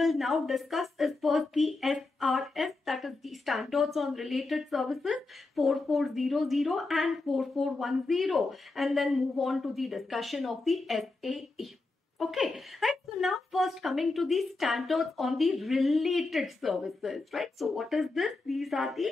will now discuss is first the SRS, that is the Standards on Related Services 4400 and 4410, and then move on to the discussion of the SAE. Okay, right. So now first coming to the standards on the related services, right? So what is this? These are the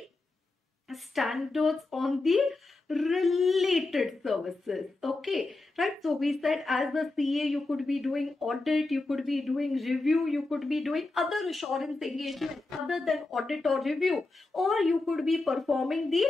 standards on the related services. Okay right? So we said as a ca you could be doing audit you could be doing review you could be doing other assurance engagement other than audit or review or you could be performing the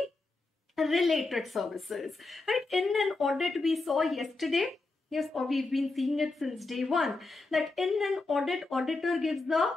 related services right? In an audit we saw yesterday yes or we've been seeing it since day one that in an audit auditor gives the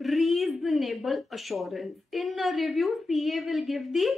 reasonable assurance. In a review, CA will give the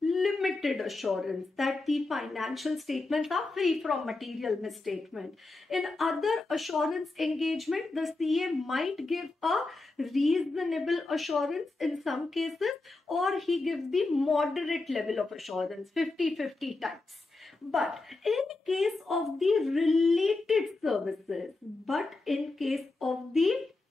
limited assurance that the financial statements are free from material misstatement. In other assurance engagement, the CA might give a reasonable assurance in some cases or he gives the moderate level of assurance 50-50 types. But in case of the related services, but in case of the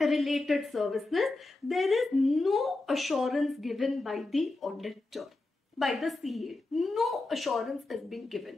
related services, there is no assurance given by the auditor, by the CA. No assurance is being given.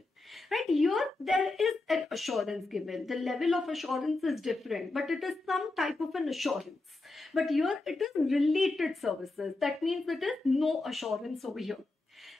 Right here, there is an assurance given. The level of assurance is different, but it is some type of an assurance. But here, it is related services. That means it is no assurance over here.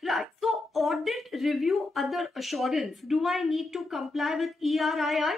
Right. So, audit, review, other assurance. Do I need to comply with ERII?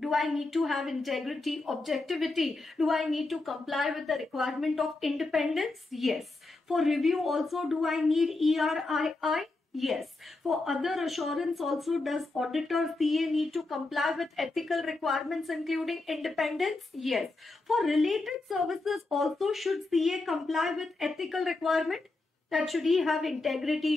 Do I need to have integrity, objectivity? Do I need to comply with the requirement of independence? Yes. For review also, do I need ERII? Yes. For other assurance also, does auditor CA need to comply with ethical requirements including independence? Yes. For related services also, should CA comply with ethical requirement? That should he have integrity?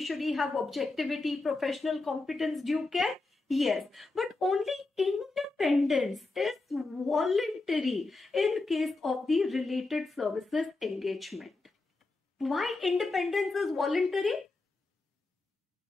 Should he have objectivity, professional competence, due care? Yes, but only independence is voluntary in case of the related services engagement. Why independence is voluntary?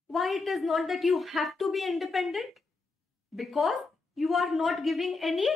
Why it is not that you have to be independent? Because you are not giving any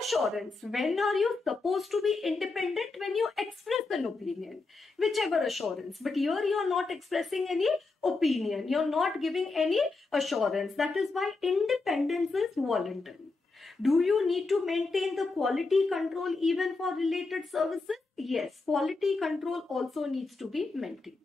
assurance. When are you supposed to be independent? When you express an opinion, whichever assurance. But here you are not expressing any opinion. You're not giving any assurance. That is why independence is voluntary. Do you need to maintain the quality control even for related services? Yes, quality control also needs to be maintained.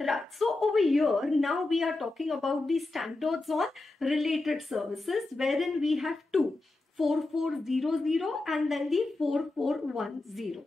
Right. So over here, now we are talking about the standards on related services wherein we have two. 4400 and then the 4410.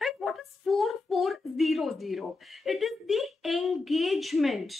Right? What is 4400? It is the engagement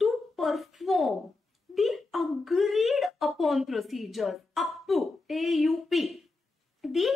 to perform the agreed upon procedures, AUP, AUP, the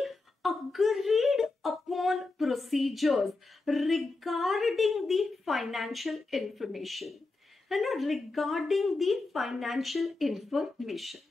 agreed upon procedures regarding the financial information and regarding the financial information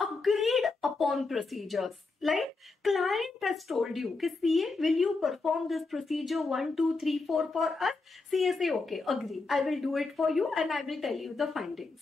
agreed upon procedures. Like client has told you, okay, CA, will you perform this procedure one, two, three, four for us? CA say, okay, agree. I will do it for you and I will tell you the findings.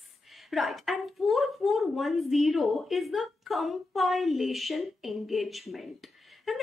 Right. And 4410 is the compilation engagement.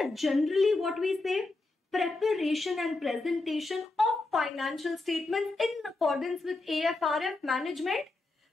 And generally what we say, preparation and presentation of financial statements in accordance with AFRF management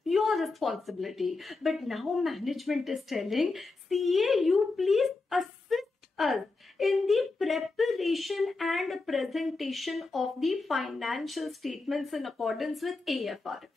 your responsibility. But now management is telling CA, you please assist us in the preparation and presentation of the financial statements in accordance with AFRF.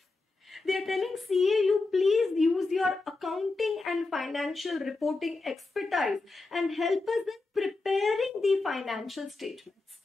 They are telling CA, you please use your accounting and financial reporting expertise and help us in preparing the financial statements.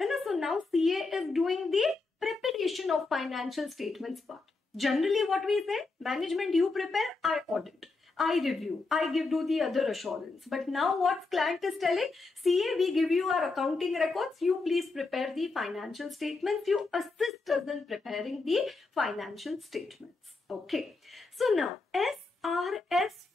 And so now CA is doing the preparation of financial statements part. Generally, what we say, management, you prepare, I audit. I review, I give do the other assurance. But now what client is telling, CA, we give you our accounting records, you please prepare the financial statements, you assist us in preparing the financial statements. Okay. So now SRS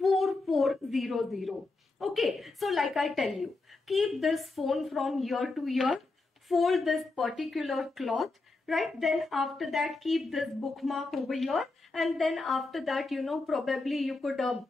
4400. Okay. So like I tell you, keep this phone from year to year, fold this particular cloth right then after that keep this bookmark over here and then after that you know probably you could um,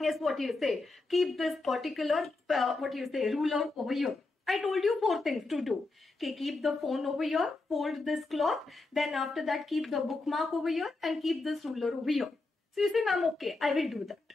Yes, what you say? Keep this particular, uh, what you say, ruler over here. I told you four things to do. Okay, keep the phone over here, fold this cloth, then after that keep the bookmark over here and keep this ruler over here. So you say, ma'am, okay, I will do that.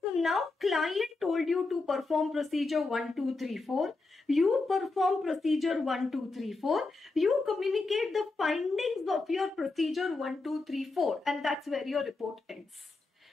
So now client told you to perform procedure 1, 2, 3, 4. You perform procedure 1, 2, 3, 4. You communicate the findings of your procedure 1, 2, 3, 4 and that's where your report ends.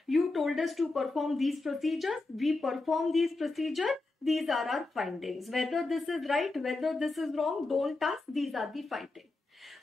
You told us to perform these procedures. We perform these procedures. These are our findings. Whether this is right, whether this is wrong, don't ask. These are the findings.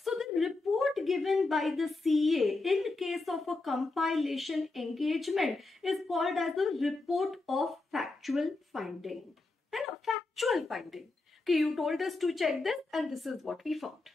So the report given by the CA in case of a compilation engagement is called as a report of factual finding. And a factual finding. Okay, you told us to check this and this is what we found.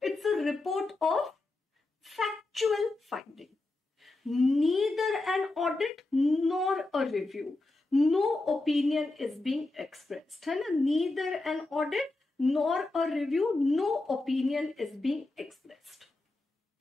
It's a report of factual finding neither an audit nor a review. No opinion is being expressed. And neither an audit nor a review, no opinion is being expressed.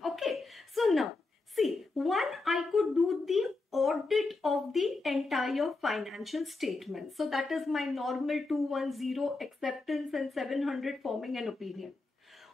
Okay, so now see, one, I could do the audit of the entire financial statement. So that is my normal 210 acceptance and 700 forming an opinion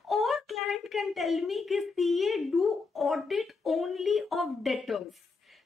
or client can tell me कि CA do audit only of debtors.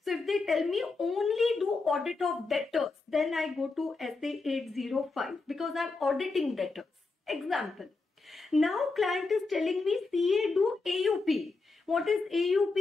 So if they tell me only do audit of debtors, then I go to SA 805 because I'm auditing debtors. Example. Now client is telling me CA do AUP. What is AUP?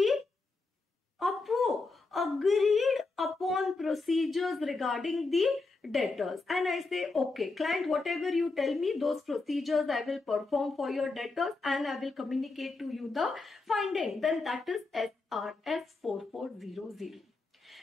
Apo, agreed upon procedures regarding the debtors and I say, okay, client, whatever you tell me, those procedures I will perform for your debtors and I will communicate to you the finding. Then that is SRS 4400.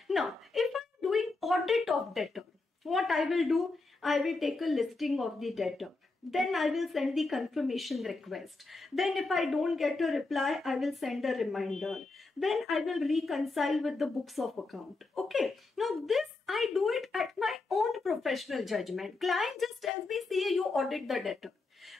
Now, if I'm doing audit of debtor, what I will do, I will take a listing of the debtor. Then I will send the confirmation request. Then if I don't get a reply, I will send a reminder. Then I will reconcile with the books of account. Okay. Now this I do it at my own professional judgment. Client just tells me, see, you audit the debtor.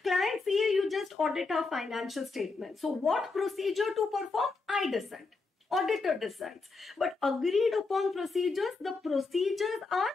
Client, see, you just audit our financial statement. So what procedure to perform? I decide. Auditor decides. But agreed upon procedures, the procedures are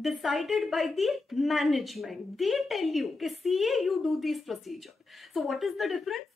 decided by the management. They tell you, okay, CA, you do these procedures. So what is the difference?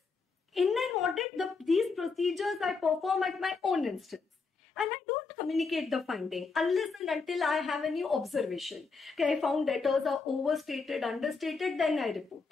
In an audit, the, these procedures I perform at my own instance and I don't communicate the finding unless and until I have a new observation. Okay, I found debtors are overstated, understated, then I report.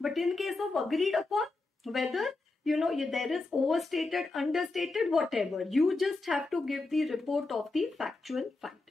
But in case of agreed upon, whether you know there is overstated, understated, whatever, you just have to give the report of the factual finding.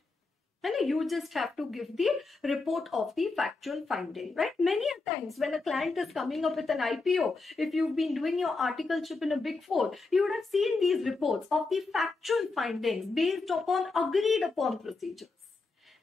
And you just have to give the report of the factual finding, right? Many times when a client is coming up with an IPO, if you've been doing your articleship in a big four, you would have seen these reports of the factual findings based upon agreed upon procedures.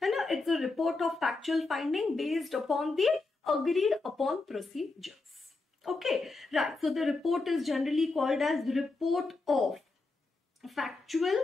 And it's a report of factual finding based upon the agreed upon procedures. Okay, right. So the report is generally called as report of factual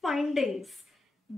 findings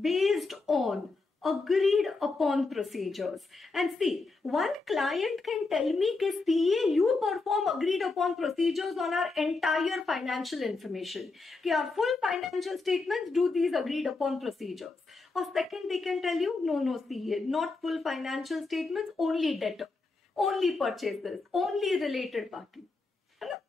based on agreed upon procedures. And see, one client can tell me, that CA, you perform agreed upon procedures on our entire financial information. Okay, our full financial statements do these agreed upon procedures. Or second, they can tell you, no, no, CA, not full financial statements, only debtor, only purchases, only related party.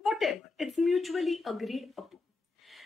Whatever, it's mutually agreed upon.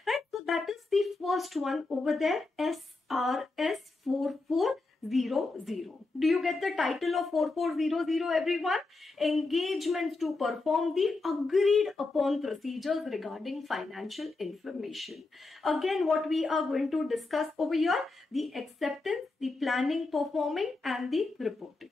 Right, so that is the first one over there, S RS4400. Do you get the title of 4400 everyone? Engagements to perform the agreed upon procedures regarding financial information. Again, what we are going to discuss over here, the acceptance, the planning, performing and the reporting.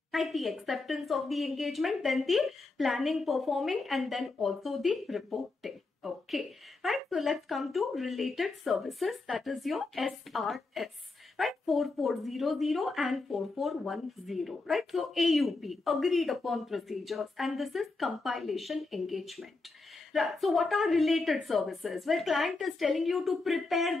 Right, the acceptance of the engagement, then the planning, performing and then also the reporting. Okay, right. So let's come to related services. That is your SRS, right? 4400 and 4410, right? So AUP, agreed upon procedures, and this is compilation engagement. Right. So what are related services? Where client is telling you to prepare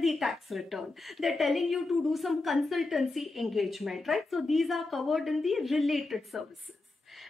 the tax return. They're telling you to do some consultancy engagement, right? So these are covered in the related services.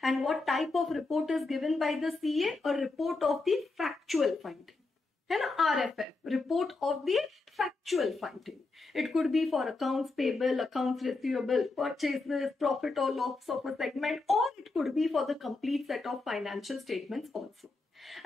And what type of report is given by the CA? A report of the factual finding. and RFF, report of the factual finding. It could be for accounts payable, accounts receivable, purchases, profit or loss of a segment, or it could be for the complete set of financial statements also.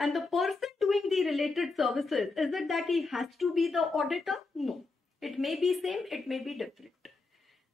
And the person doing the related services, is it that he has to be the auditor? No. It may be same, it may be different.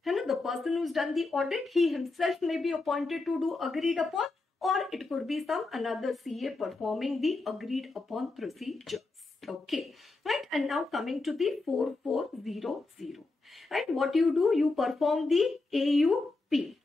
And the person who's done the audit, he himself may be appointed to do agreed upon, or it could be some another CA performing the agreed upon procedures. Okay, right? And now coming to the 4400, right? What you do, you perform the AUP.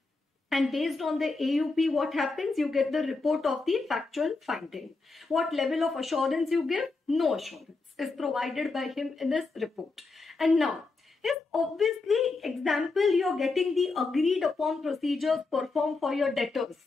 And based on the AUP, what happens? You get the report of the factual finding. What level of assurance you give? No assurance is provided by him in this report. And now, if obviously, example, you're getting the agreed upon procedures performed for your debtors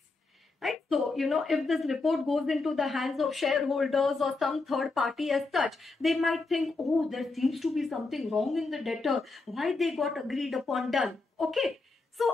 right? So, you know, if this report goes into the hands of shareholders or some third party as such, they might think, oh, there seems to be something wrong in the debtor. Why they got agreed upon done? Okay. So,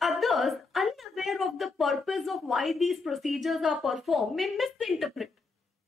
others, unaware of the purpose of why these procedures are performed, may misinterpret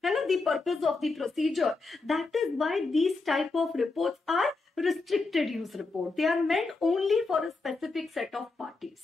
you know, the purpose of the procedure. That is why these type of reports are restricted use report. They are meant only for a specific set of parties.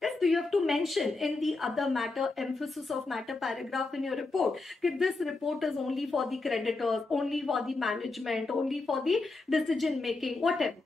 Yes, so you have to mention in the other matter, emphasis of matter paragraph in your report. That this report is only for the creditors, only for the management, only for the decision making, whatever.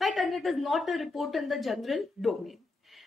Right? And it is not a report in the general domain.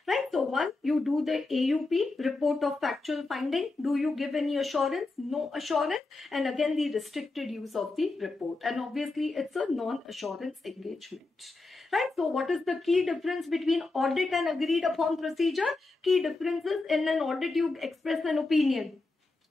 Right? So one, you do the AUP, report of factual finding. Do you give any assurance? No assurance. And again, the restricted use of the report. And obviously, it's a non-assurance engagement right? So what is the key difference between audit and agreed upon procedure? Key differences in an audit, you express an opinion.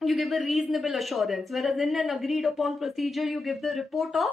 You give a reasonable assurance, whereas in an agreed upon procedure, you give the report of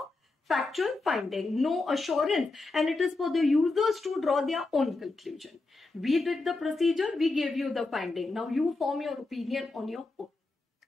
factual finding, no assurance, and it is for the users to draw their own conclusion. We did the procedure, we gave you the finding. Now you form your opinion on your own.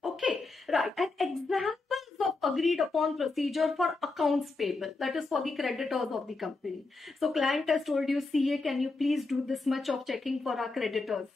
Okay, right. And examples of agreed upon procedure for accounts payable, that is for the creditors of the company. So client has told you, CA, can you please do this much of checking for our creditors?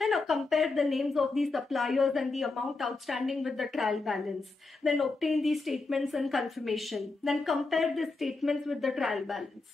And compare the names of the suppliers and the amount outstanding with the trial balance. Then obtain these statements and confirmation. Then compare the statements with the trial balance.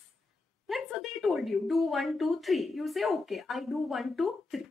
And so they told you, do one, two, three. You say, okay, I do one, two, three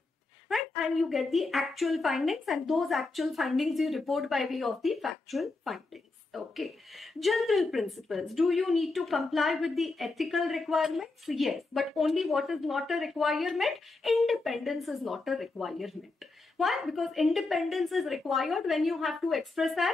right? And you get the actual findings and those actual findings you report by way of the factual findings. Okay. General principles. Do you need to comply with the ethical requirements? Yes. But only what is not a requirement? Independence is not a requirement. Why? Because independence is required when you have to express an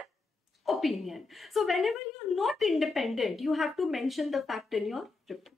opinion. So whenever you're not independent, you have to mention the fact in your report.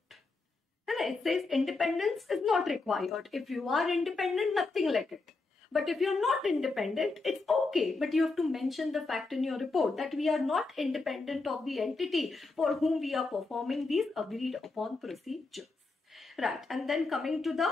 And it says independence is not required. If you are independent, nothing like it. But if you're not independent, it's okay. But you have to mention the fact in your report that we are not independent of the entity for whom we are performing these agreed upon procedures. Right. And then coming to the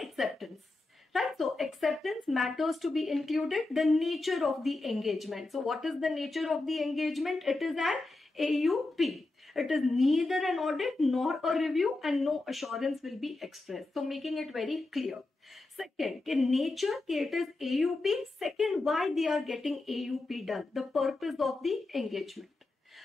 acceptance. Right. So acceptance matters to be included. The nature of the engagement. So what is the nature of the engagement? It is an AUP. It is neither an audit nor a review and no assurance will be expressed. So making it very clear. Second, in nature, it is AUP. Second, why they are getting AUP done, the purpose of the engagement.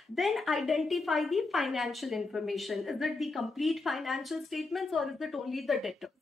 Then identify the financial information. Is it the complete financial statements or is it only the debtors?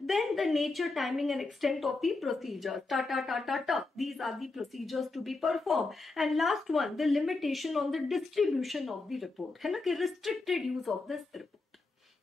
Then the nature, timing and extent of the procedure. Ta ta ta ta ta. These are the procedures to be performed. And last one, the limitation on the distribution of the report. है ना restricted use of this report.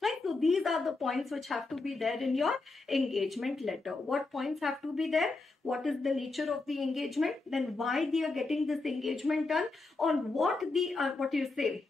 Right? So these are the points which have to be there in your engagement letter. What points have to be there? What is the nature of the engagement? Then why they are getting this engagement done? On what the, uh, what you say,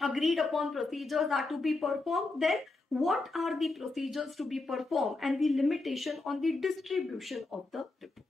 agreed upon procedures are to be performed. Then what are the procedures to be performed and the limitation on the distribution of the report?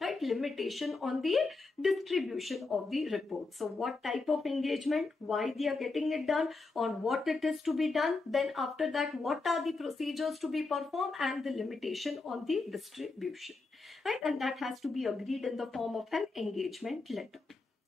Right? Limitation on the distribution of the report. So what type of engagement why they are getting it done on what it is to be done then after that what are the procedures to be performed and the limitation on the distribution. Right? And that has to be agreed in the form of an engagement letter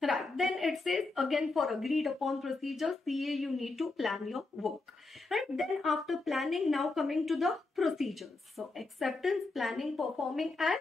Right. Then it says again for agreed upon procedures, CA, you need to plan your work. Right. Then after planning, now coming to the procedures. So acceptance, planning, performing and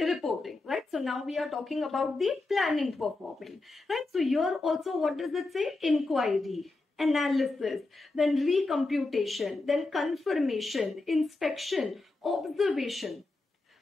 reporting, right? So now we are talking about the planning performing, right? So here also, what does it say? Inquiry, analysis, then recomputation, then confirmation, inspection, observation.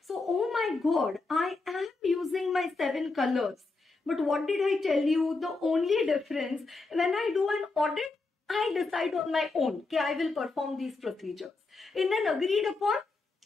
So, oh my God, I am using my seven colors. But what did I tell you? The only difference when I do an audit, I decide on my own. Okay, I will perform these procedures. In an agreed upon,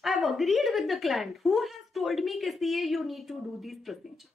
I've agreed with the client who has told me, CA, you need to do these procedures.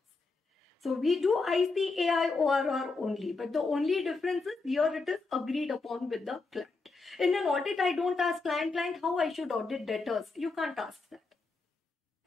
So we do ICAI ORR only, but the only difference is here it is agreed upon with the client. In an audit, I don't ask client, client, how I should audit debtors. You can't ask that.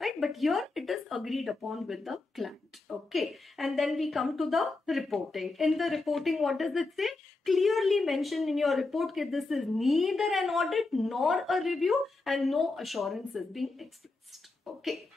Right? But here it is agreed upon with the client. Okay. And then we come to the reporting. In the reporting, what does it say? Clearly mentioned in your report that this is neither an audit nor a review and no assurance is being expressed. Okay.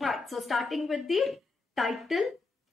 Right. So starting with the title,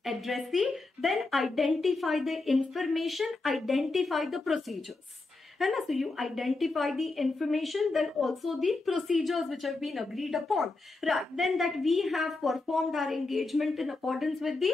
addressee, then identify the information, identify the procedures. And so you identify the information, then also the procedures which have been agreed upon. Right, then that we have performed our engagement in accordance with the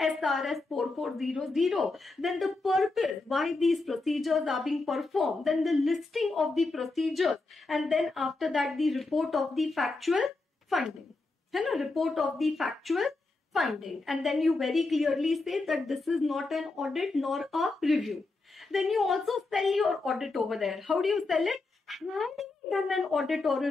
SRS 4400. Then the purpose why these procedures are being performed. Then the listing of the procedures. And then after that, the report of the factual finding. And a report of the factual finding. And then you very clearly say that this is not an audit nor a review. Then you also sell your audit over there. How do you sell it? Having done an audit or a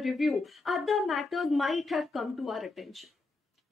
review, other matters might have come to our attention.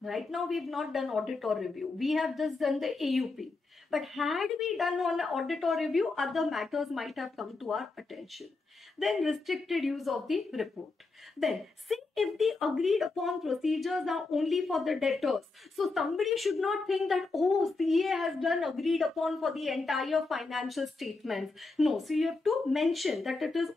Right now, we've not done audit or review. We have just done the AUP. But had we done an audit or review, other matters might have come to our attention. Then restricted use of the report. Then, see if the agreed upon procedures are only for the debtors. So somebody should not think that, oh, CA has done agreed upon for the entire financial statements. No, so you have to mention that it is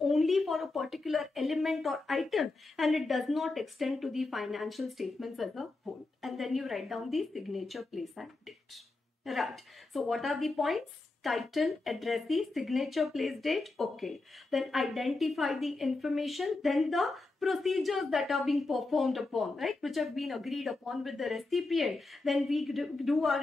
only for a particular element or item and it does not extend to the financial statements as a whole. And then you write down the signature, place and date. Right. So what are the points? title, addressee, signature, place, date. Okay. Then identify the information. Then the procedures that are being performed upon, right, which have been agreed upon with the recipient. Then we do our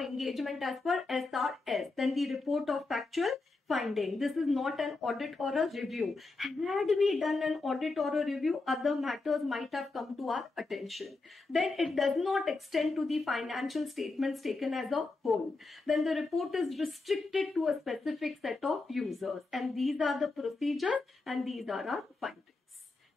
engagement as per SRS. Then the report of factual finding. This is not an audit or a review. Had we done an audit or a review, other matters might have come to our attention. Then it does not extend to the financial statements taken as a whole. Then the report is restricted to a specific set of users. And these are the procedures and these are our findings.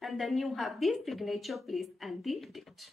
And then you have the signature place and the date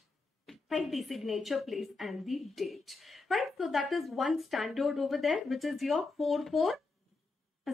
right the signature place and the date right so that is one standard over there which is your 44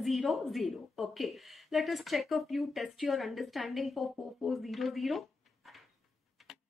0, 0. Okay, let us check a few, test your understanding for 4400.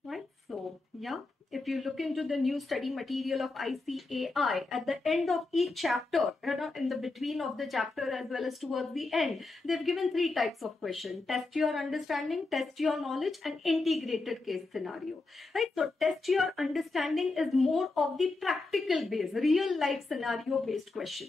Right, so yeah, if you look into the new study material of ICAI, at the end of each chapter, you know, in the between of the chapter as well as towards the end, they've given three types of question. Test your understanding, test your knowledge, and integrated case scenario. Right, so test your understanding is more of the practical base, real life scenario based question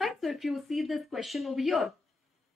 Right? So if you see this question over here,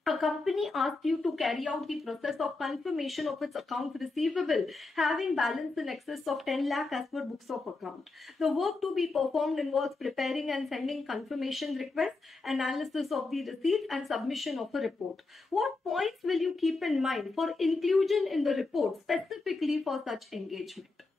a company asks you to carry out the process of confirmation of its accounts receivable having balance in excess of 10 lakh as per books of account. The work to be performed involves preparing and sending confirmation requests, analysis of the receipt and submission of a report. What points will you keep in mind for inclusion in the report specifically for such engagement?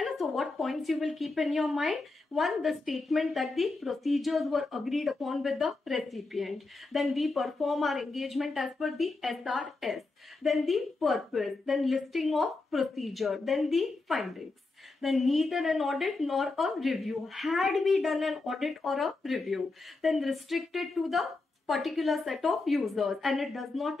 So what points you will keep in your mind? One, the statement that the procedures were agreed upon with the recipient. Then we perform our engagement as per the SRS. Then the purpose. Then listing of procedure. Then the findings. Then neither an audit nor a review. Had we done an audit or a review, then restricted to the particular set of users and it does not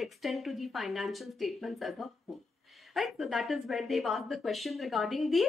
extend to the financial statements as a whole. Right, so that is where they've asked the question regarding the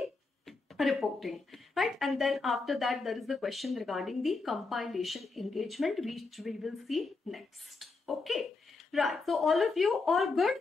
reporting right? And then after that there is the question regarding the compilation engagement which we will see next. Okay. Right. So all of you all good?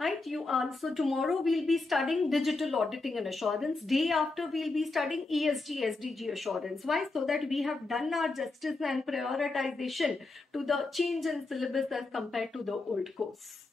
Right. You are so tomorrow we'll be studying digital auditing and assurance. Day after we'll be studying esg sdg assurance. Why? So that we have done our justice and prioritization to the change in syllabus as compared to the old course.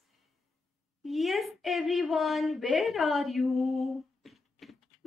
Yes everyone. Where are you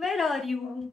where are you?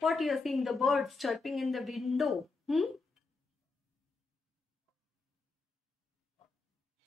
What you are seeing? The birds chirping in the window. Hmm?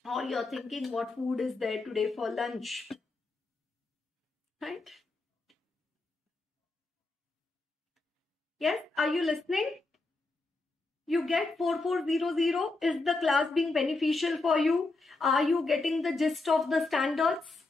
Or you're thinking what food is there today for lunch. Right? Yes, are you listening? You get 4400. Is the class being beneficial for you? Are you getting the gist of the standards?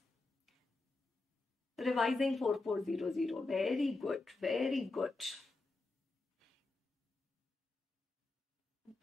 Revising 4400. Very good. Very good.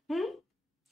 Hmm?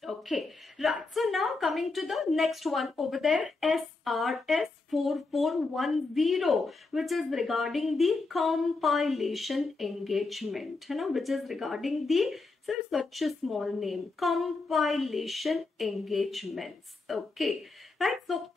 Okay, right. So now coming to the next one over there, SRS 4410, which is regarding the compilation engagement, you know, which is regarding the, so such a small name, compilation engagements. Okay, right. So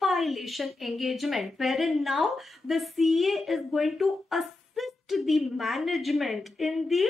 compilation engagement, wherein now the CA is going to assist the management in the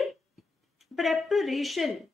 preparation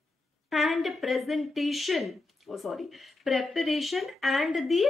and presentation. Oh sorry. Preparation and the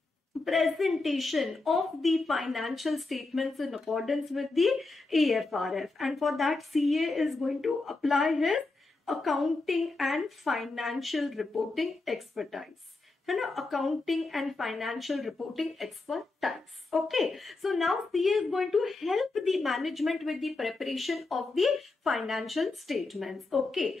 presentation of the financial statements in accordance with the AFRF and for that CA is going to apply his accounting and financial reporting expertise and accounting and financial reporting expert expertise. Okay, so now CA is going to help the management with the preparation of the financial statements. Okay,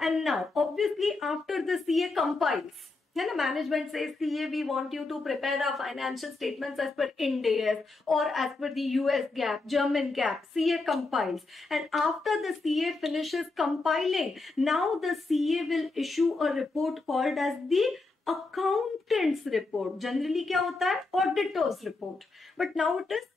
and now obviously after the CA compiles, and the management says, CA, we want you to prepare our financial statements as per Ind AS or as per the US GAAP, German GAAP. CA compiles. And after the CA finishes compiling, now the CA will issue a report called as the accountants report generally क्या होता है? Auditors report but now it is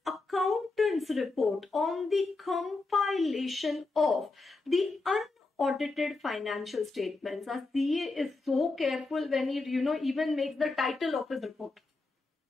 accountants report on the compilation of the unaudited financial statements. Our CA is so careful when he, you know even make the title of his report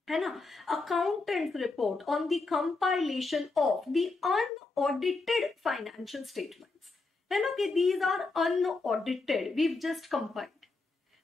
है ना? Accountants report on the compilation of the unaudited financial statements है ना कि these are unaudited we just compile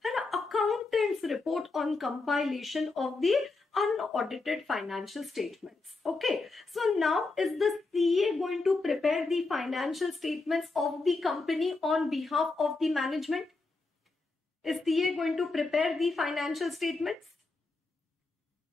an accountant's report on compilation of the unaudited financial statements. Okay, so now is the CA going to prepare the financial statements of the company on behalf of the management? Is CA going to prepare the financial statements?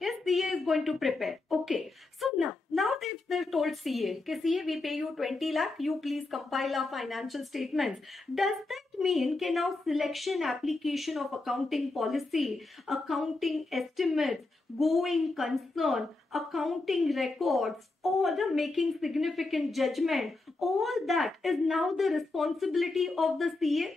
Yes, CA is going to prepare. Okay. So now, now they've, they've told CA, okay, CA, we pay you 20 lakh, you please compile our financial statements. Does that mean, okay, now selection, application of accounting policy, accounting estimates, going concern, accounting records, all the making significant judgment, all that is now the responsibility of the CA?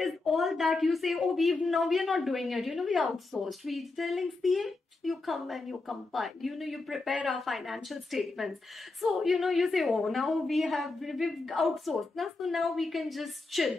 Is all that you say, oh, we've no, we are not doing it. You know, we outsourced. We telling CA, you come and you compile. You know, you prepare our financial statements. So, you know, you say, oh, now we have we've outsourced. Now, so now we can just chill.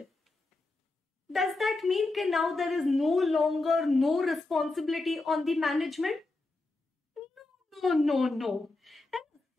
Does that mean that now there is no longer no responsibility on the management? No, no, no, no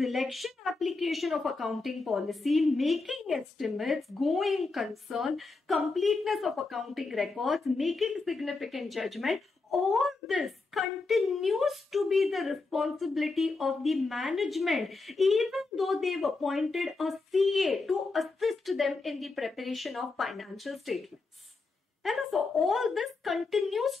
selection application of accounting policy, making estimates, going concern, completeness of accounting records, making significant judgment, all this continues to be the responsibility of the management, even though they've appointed a CA to assist them in the preparation of financial statements. And so all this continues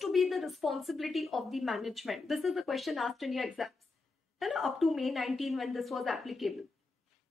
to be the responsibility of the management. This is the question asked in your exams and up to May 19 when this was applicable.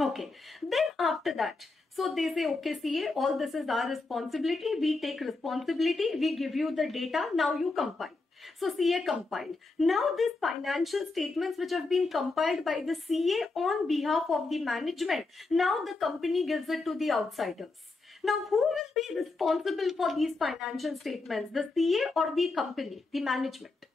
Okay, then after that, so they say, okay, CA, all this is our responsibility. We take responsibility. We give you the data. Now you compile. So CA compiled. Now these financial statements which have been compiled by the CA on behalf of the management, now the company gives it to the outsiders. Now who will be responsible for these financial statements? The CA or the company, the management?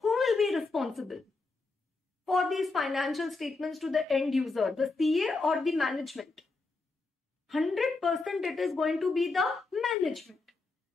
Who will be responsible? For these financial statements to the end user, the CA or the management? 100% it is going to be the management.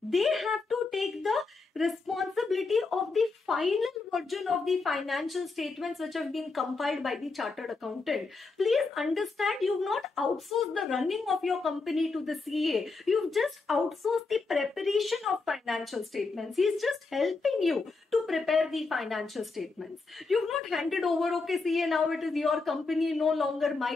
They have to take the responsibility of the final version of the financial statements which have been compiled by the chartered accountant. Please understand you've not outsourced the running of your company to the CA. You've just outsourced the preparation of financial statements. He's just helping you to prepare the financial statements. You've not handed over, okay, CA, now it is your company, no longer my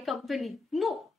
company. No.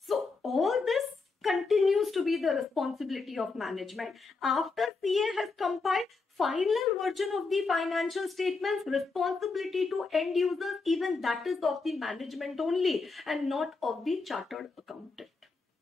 So all this continues to be the responsibility of management. After CA has compiled final version of the financial statements, responsibility to end users, even that is of the management only and not of the chartered accountant.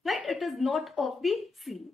Right? It is not of the CEO.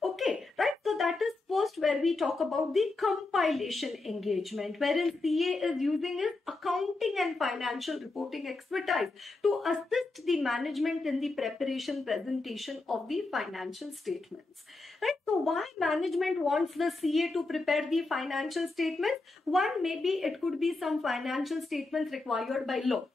Okay, right. So that is first where we talk about the compilation engagement, wherein CA is using his accounting and financial reporting expertise to assist the management in the preparation presentation of the financial statements. Right. So why management wants the CA to prepare the financial statements? One, maybe it could be some financial statements required by law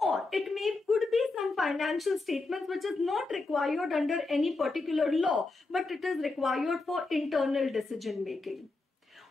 or it may could be some financial statements which is not required under any particular law but it is required for internal decision making.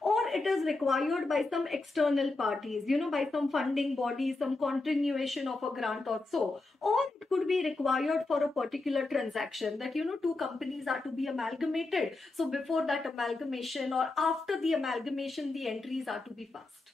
Or it is required by some external parties you know by some funding body some continuation of a grant or so. Or it could be required for a particular transaction that you know two companies are to be amalgamated. So before that amalgamation or after the amalgamation the entries are to be passed.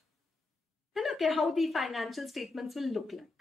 And okay how the financial statements will look like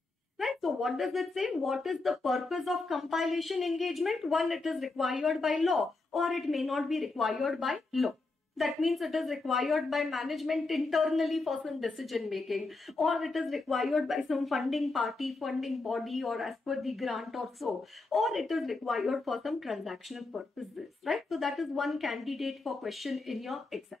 Right? So what does it say? What is the purpose of compilation engagement? One, it is required by law or it may not be required by law. That means it is required by management internally for some decision making, or it is required by some funding party, funding body, or as per the grant or so, or it is required for some transactional purposes, right? So that is one candidate for question in your exam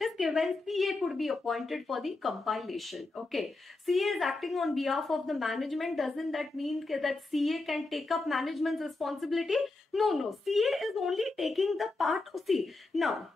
is given CA could be appointed for the compilation. Okay. CA is acting on behalf of the management. Doesn't that mean that CA can take up management's responsibility? No, no. CA is only taking the part. See, now,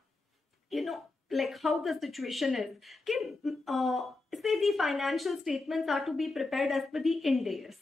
you know, like how the situation is. Okay, uh, say the financial statements are to be prepared as per the Ind AS.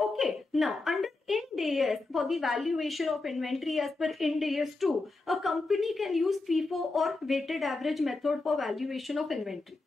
Okay, now under Ind AS for the valuation of inventory as per Ind AS 2, a company can use FIFO or weighted average method for valuation of inventory.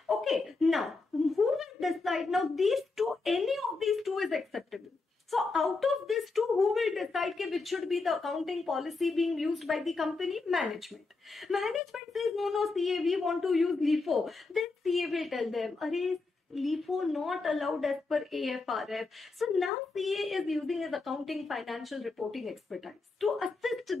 Okay, now who will decide? Now these two, any of these two is acceptable. So out of this two, who will decide which should be the accounting policy being used by the company? Management. Management says, no, no, CA, we want to use LIFO. Then CA will tell them, Array, LIFO not allowed as per AFRF. So now CA is using his accounting financial reporting expertise to assist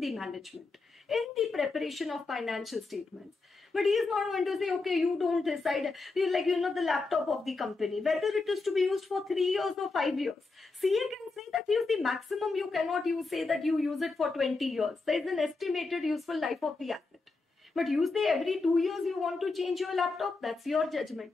the management in the preparation of financial statements. But he is not going to say, okay, you don't decide. He's like, you know, the laptop of the company, whether it is to be used for three years or five years. CA can say that use the maximum you cannot use, say that you use it for 20 years. There is an estimated useful life of the asset. But use the every two years you want to change your laptop, that's your judgment.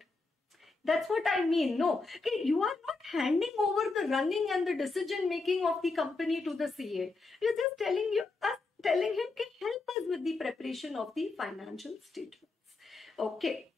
That's what I mean. No, you are not handing over the running and the decision making of the company to the CA. You're just telling you us, telling him, can help us with the preparation of the financial statements. Okay.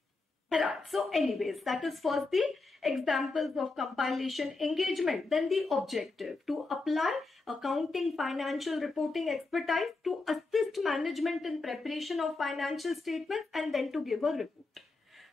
Right. So, anyways, that is first the examples of compilation engagement. Then the objective to apply accounting, financial reporting expertise to assist management in preparation of financial statements and then to give a report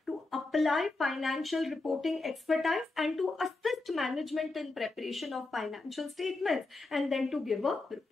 to apply financial reporting expertise and to assist management in preparation of financial statements and then to give a report.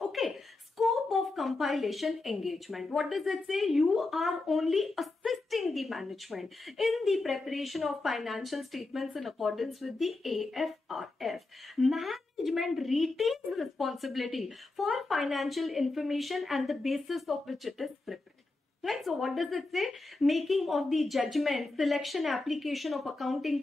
Okay, scope of compilation engagement. What does it say? You are only assisting the management in the preparation of financial statements in accordance with the AFRF. Management retains responsibility for financial information and the basis of which it is prepared right? So what does it say? Making of the judgment selection application of accounting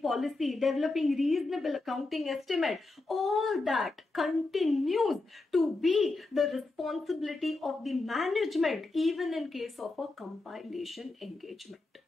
policy developing reasonable accounting estimate. All that continues to be the responsibility of the management even in case of a compilation engagement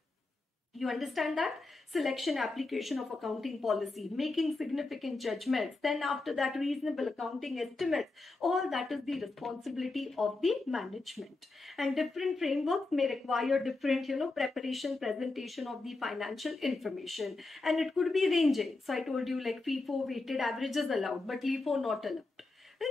you understand that? Selection, application of accounting policy, making significant judgments, then after that, reasonable accounting estimates. All that is the responsibility of the management. And different frameworks may require different, you know, preparation, presentation of the financial information. And it could be ranging. So I told you like FIFO weighted averages allowed, but LIFO not allowed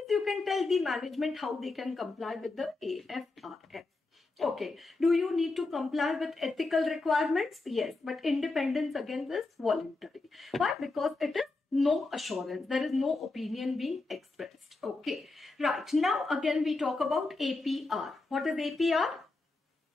you can tell the management how they can comply with the AFRF. Okay. Do you need to comply with ethical requirements? Yes. But independence again is voluntary. Why? Because it is no assurance. There is no opinion being expressed. Okay. Right. Now again we talk about APR. What is APR?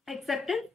Acceptance,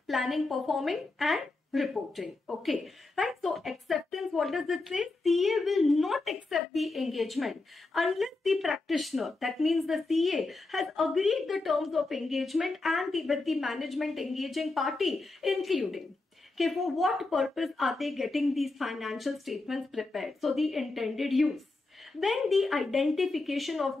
planning, performing and reporting. Okay, right? So acceptance, what does it say? CA will not accept the engagement unless the practitioner, that means the CA, has agreed the terms of engagement and the, with the management engaging party, including Okay, for what purpose are they getting these financial statements prepared? So the intended use then the identification of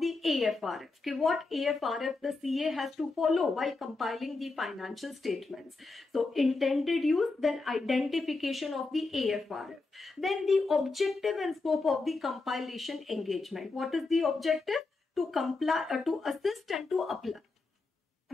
the AFRF. Okay, what AFRF the CA has to follow while compiling the financial statements. So intended use, then identification of the AFRF. Then the objective and scope of the compilation engagement. What is the objective? To comply, uh, to assist and to apply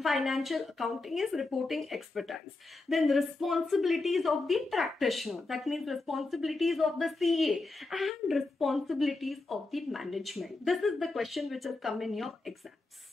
financial accounting is reporting expertise. Then the responsibilities of the practitioner that means responsibilities of the ca and responsibilities of the management. This is the question which has come in your exams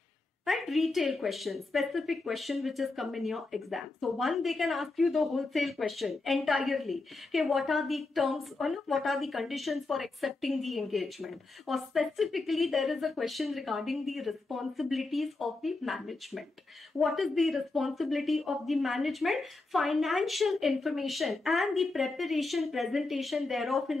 right retail question specific question which has come in your exam. So one they can ask you the wholesale question entirely. Okay what are the terms or what are the conditions for accepting the engagement? Or specifically there is a question regarding the responsibilities of the management. What is the responsibility of the management? Financial information and the preparation presentation thereof in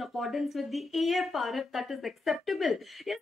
accordance with the afrf that is acceptable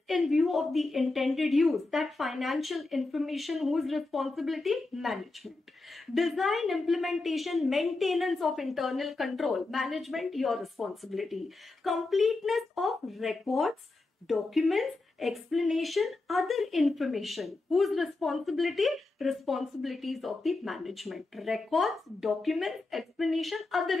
in view of the intended use. That financial information information whose responsibility? Management. Design implementation maintenance of internal control. Management your responsibility. Completeness of records documents explanation, other information. Whose responsibility? Responsibilities of the management. Records, documents, explanation, other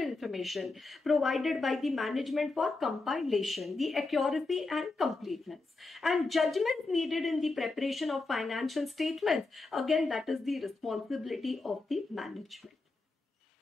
information provided by the management for compilation, the accuracy and completeness. And judgments needed in the preparation of financial statements. Again, that is the responsibility of the management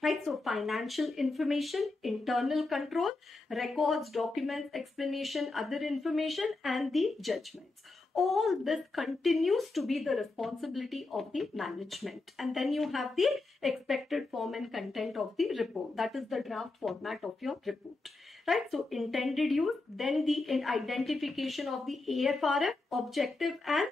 right? So financial information internal control records documents explanation other information and the judgments. All this continues to be the responsibility of the management. And then you have the expected form and content of the report. That is the draft format of your report right? So intended use then the identification of the afrf objective and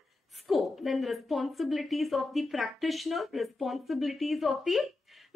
scope. Then responsibilities of the practitioner responsibilities of the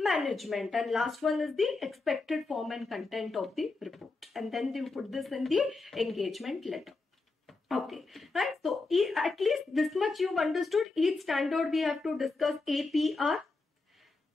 management. And last one is the expected form and content of the report. And then you put this in the engagement letter. Okay right? So at least this much you've understood. Each standard we have to discuss apr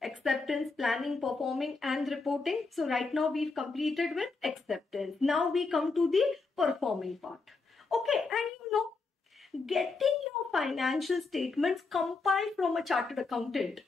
acceptance planning performing and reporting. So right now we've completed with acceptance. Now we come to the performing part. Okay and you know getting your financial statements compiled from a chartered accountant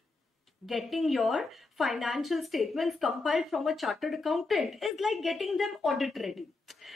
getting your financial statements compiled from a chartered accountant is like getting them audit ready.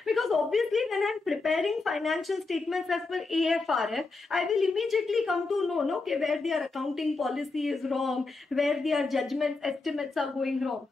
Because obviously when I'm preparing financial statements as per AFRF, I will immediately come to know no, okay, where their accounting policy is wrong, where their judgments, estimates are going wrong.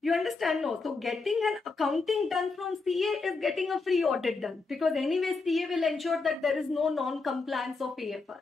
You understand? No. So getting an accounting done from CA is getting a free audit done because anyway CA will ensure that there is no non-compliance of AFR.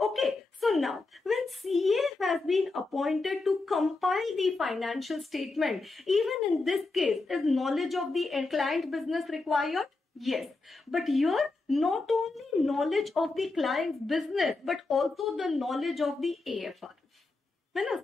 Okay, so now when CA has been appointed to compile the financial statement, even in this case, is knowledge of the client business required? Yes, but here not only knowledge of the client's business, but also the knowledge of the AFR.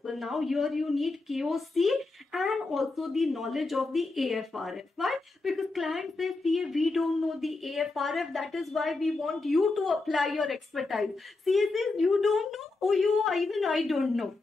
So now here you need KOC and also the knowledge of the AFRF. Why? Because client says, CA, we don't know the AFRF. That is why we want you to apply your expertise. CA says, you don't know or oh, you even I don't know.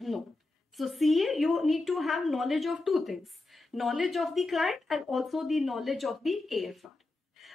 No. So CA, you need to have knowledge of two things. Knowledge of the client and also the knowledge of the AFR.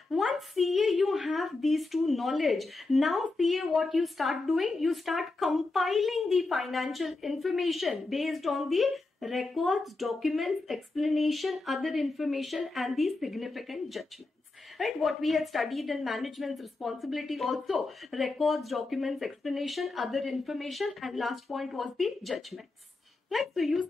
Once CA you have these two knowledge, now CA what you start doing, you start compiling the financial information based on the records, documents, explanation, other information and the significant judgments. Right? What we had studied in management's responsibility also. Records documents explanation other information and last point was the judgments. Right? So you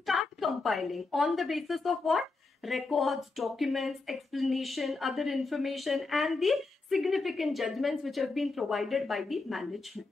start compiling on the basis of what records, documents, explanation, other information, and the significant judgments which have been provided by the management.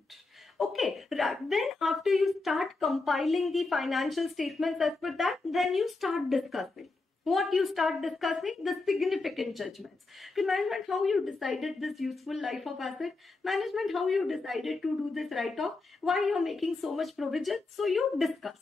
Okay. Then after you start compiling the financial statements as per that, then you start discussing. What you start discussing? The significant judgments. Okay, management, how you decided this useful life of asset? Management, how you decided to do this write-off? Why you're making so much provision? So you discuss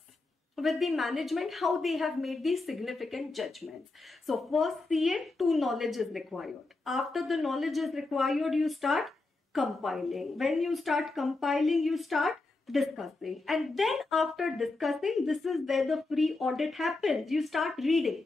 with the management how they have made these significant judgments. So first CA, two knowledge is required. After the knowledge is required, you start compiling. When you start compiling, you start discussing. And then after discussing, this is where the free audit happens. You start reading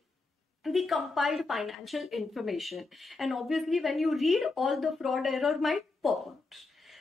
the compiled financial information. And obviously, when you read, all the fraud error might pop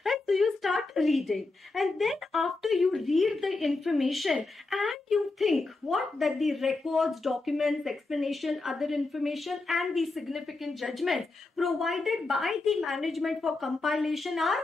right so you start reading. And then after you read the information and you think what that the records documents explanation other information and the significant judgments provided by the management for compilation are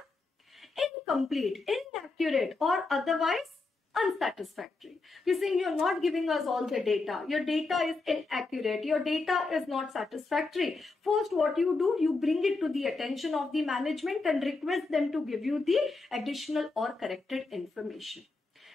incomplete inaccurate or otherwise unsatisfactory. You're saying you're not giving us all the data. Your data is inaccurate. Your data is not satisfactory. First, what you do, you bring it to the attention of the management and request them to give you the additional or corrected information.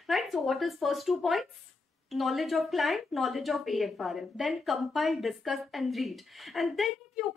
Right? So what is first two points? knowledge of client, knowledge of AFRF. Then compile, discuss and read. And then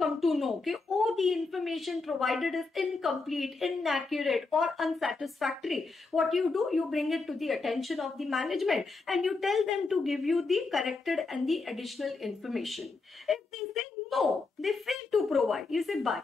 come to know, okay, oh, the information provided is incomplete, inaccurate or unsatisfactory. What you do, you bring it to the attention of the management and you tell them to give you the corrected and the additional information. If they say no, they fail to provide, you say bye.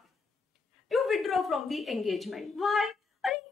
You withdraw from the engagement. Why?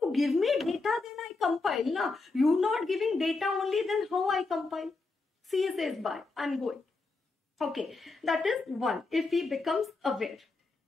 you give me data, then I compile. Now, you not giving data only, then how I compile? CA says bye, I'm going. Okay, that is one. If he becomes aware,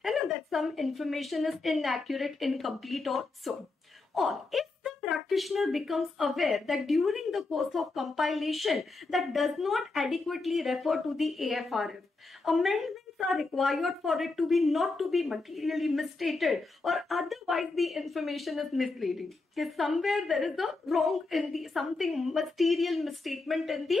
and that some information is inaccurate, incomplete, or so. Or if the practitioner becomes aware that during the course of compilation that does not adequately refer to the AFRF, amendment are required for it to be not to be materially misstated or otherwise the information is misleading. If somewhere there is a wrong in the something material misstatement in the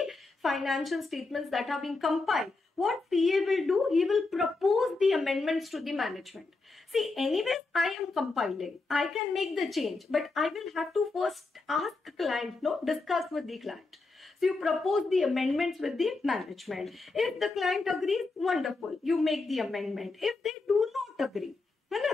financial statements that are being compiled, what PA will do, he will propose the amendments to the management. See, anyways, I am compiling. I can make the change, but I will have to first ask client, no, discuss with the client. So you propose the amendments with the management. If the client agrees, wonderful. You make the amendment. If they do not agree,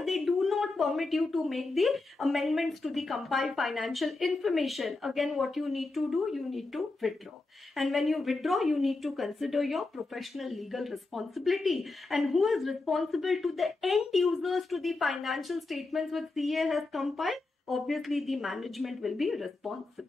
they do not permit you to make the amendments to the compiled financial information. Again, what you need to do, you need to withdraw. And when you withdraw, you need to consider your professional legal responsibility. And who is responsible to the end users to the financial statements which CA has compiled? Obviously, the management will be responsible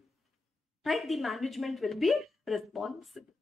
right? The management will be responsible,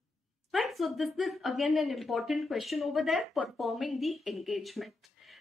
right? So this is again an important question over there, performing the engagement,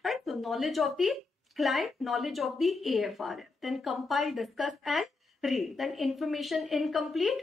right? So knowledge of the client, knowledge of the AFRF, then compile, discuss and read. Then information incomplete,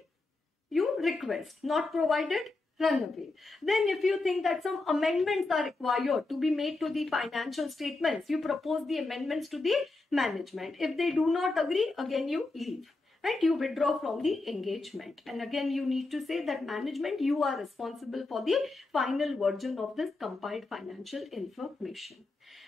you request, not provided, run away. Then if you think that some amendments are required to be made to the financial statements, you propose the amendments to the management. If they do not agree, again you leave right? You withdraw from the engagement. And again, you need to say that management, you are responsible for the final version of this compiled financial information.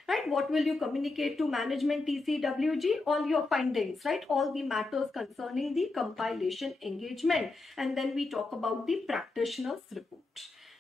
Right? What will you communicate to management TCWG? All your findings, right? All the matters concerning the compilation engagement. And then we talk about the practitioner's report.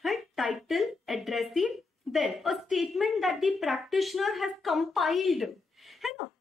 Right? Title, addressee, then a statement that the practitioner has compiled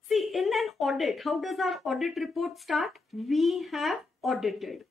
See, in an audit, how does our audit report start? We have audited.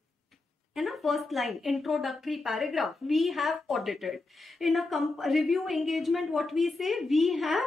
In a first line, introductory paragraph, we have audited. In a review engagement, what we say? We have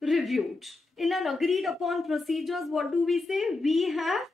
reviewed. In an agreed upon procedures, what do we say? We have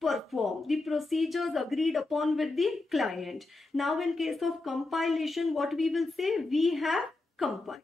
performed the procedures agreed upon with the client. Now, in case of compilation, what we will say? We have compiled.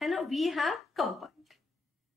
And now we have compiled.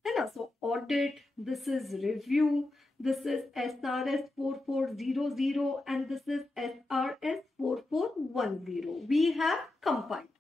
है so audit this is review this is SRS 4400 and this is SRS 4410 we have compiled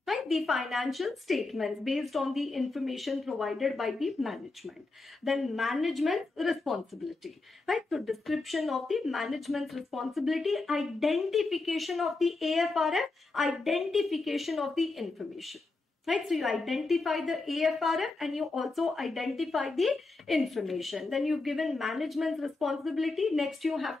right the financial statements based on the information provided by the management then management responsibility right so description of the management's responsibility identification of the afrf identification of the information right? So you identify the AFRF and you also identify the information. Then you've given management's responsibility. Next, you have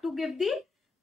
to give the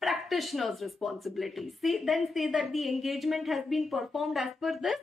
practitioner's responsibility. See, then say that the engagement has been performed as per this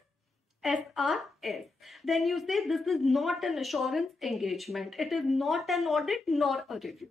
SRS. Then you say this is not an assurance engagement. It is not an audit nor a review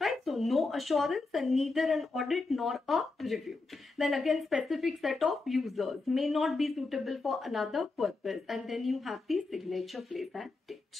right? So no assurance and neither an audit nor a review. Then again, specific set of users may not be suitable for another purpose. And then you have the signature, place and date,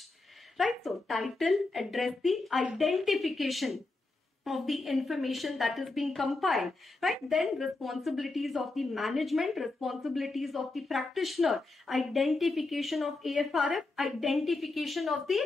right? So title, address the identification of the information that is being compiled, right? Then responsibilities of the management, responsibilities of the practitioner, identification of AFRF, identification of the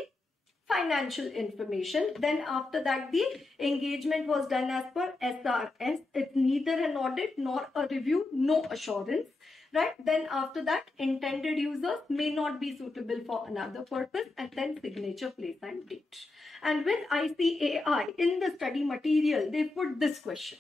financial information. Then after that, the engagement was done as per SRS. It's neither an audit nor a review, no assurance. Right. Then after that, intended users may not be suitable for another purpose and then signature, place and date. And with ICAI in the study material, they put this question.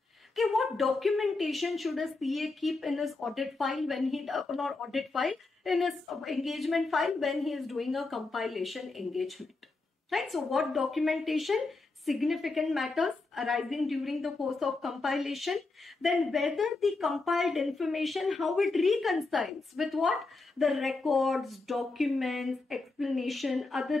Okay, what documentation should a CA keep in his audit file when he, uh, or audit file, in his engagement file when he is doing a compilation engagement? Right, so what documentation? Significant matters arising during the course of compilation. Then whether the compiled information, how it reconciles with what? The records, documents, explanation, other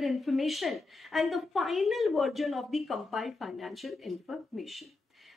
information, and the final version of the compiled financial information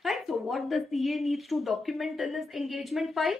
right? So what the CA needs to document in his engagement file,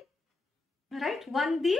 right? One, the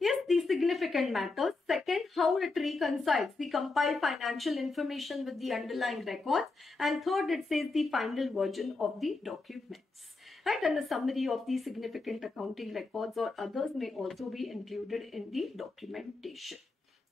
Yes, the significant matters. Second, how it reconciles We compile financial information with the underlying records. And third, it says the final version of the documents. Right, and a summary of the significant accounting records or others may also be included in the documentation.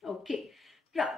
Okay,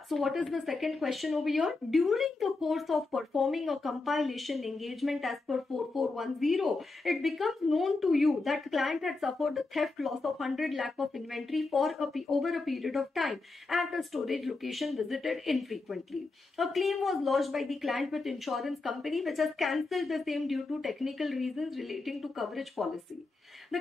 so what is the second question over here? During the course of performing a compilation engagement as per 4410, it becomes known to you that client had suffered a theft loss of 100 lakh of inventory for a, over a period of time at a storage location visited infrequently. A claim was lodged by the client with insurance company which has cancelled the same due to technical reasons relating to coverage policy. The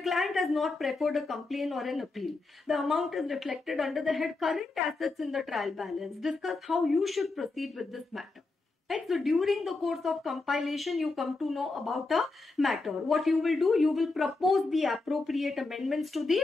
client has not preferred a complaint or an appeal. The amount is reflected under the head current assets in the trial balance. Discuss how you should proceed with this matter. Right, so during the course of compilation, you come to know about a matter. What you will do, you will propose the appropriate amendments to the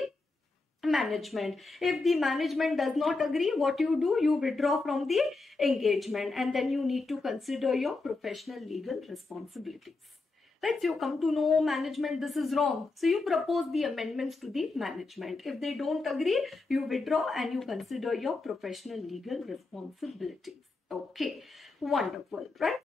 management. If the management does not agree, what you do, you withdraw from the engagement and then you need to consider your professional legal responsibilities. Right, you come to know management, this is wrong. So you propose the amendments to the management. If they don't agree, you withdraw and you consider your professional legal responsibilities. Okay, wonderful, right?